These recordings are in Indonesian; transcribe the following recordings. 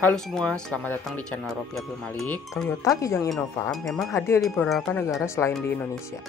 Halo semua, selamat datang di channel Ropi Abdul Malik. Toyota Kijang Innova memang hadir di beberapa negara selain di Indonesia.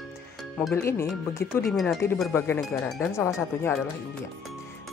Mobil ini begitu diminati di berbagai negara dan salah satunya adalah India.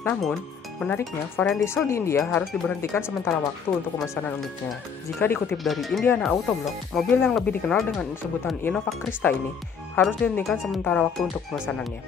Namun, menariknya, varian diesel di India harus diberhentikan sementara waktu untuk pemesanan unitnya. Jika dikutip dari Indiana Autoblog, mobil yang lebih dikenal dengan sebutan Innova Krista ini harus dihentikan sementara waktu untuk pemesanannya.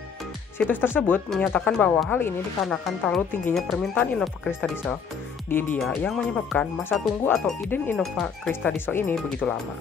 Situs tersebut menyatakan bahwa hal ini dikarenakan terlalu tingginya permintaan Innova Krista diesel di India yang menyebabkan masa tunggu atau idin Innova Krista Diesel ini begitu lama.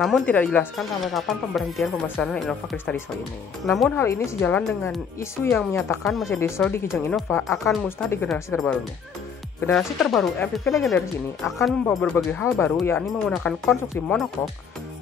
Namun tidak dijelaskan sampai kapan pemberhentian pemesanan Innova Krista Diesel ini. Namun hal ini sejalan dengan isu yang menyatakan mesin diesel di Kijang Innova akan musnah di generasi terbarunya. Generasi terbaru MPV legendaris ini akan membawa berbagai hal baru yakni menggunakan konstruksi monocoque,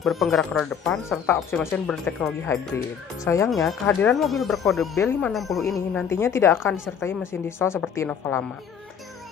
berpenggerak roda depan, serta opsi mesin berteknologi hybrid. Sayangnya, kehadiran mobil berkode B560 ini nantinya tidak akan disertai mesin diesel seperti Innova lama.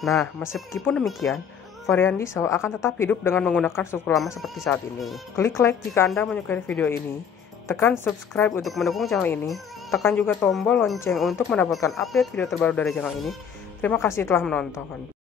Nah, meskipun demikian, varian diesel akan tetap hidup dengan menggunakan struktur lama seperti saat ini. Klik like jika Anda menyukai video ini, tekan subscribe untuk mendukung channel ini, tekan juga tombol lonceng untuk mendapatkan update video terbaru dari channel ini. Terima kasih telah menonton.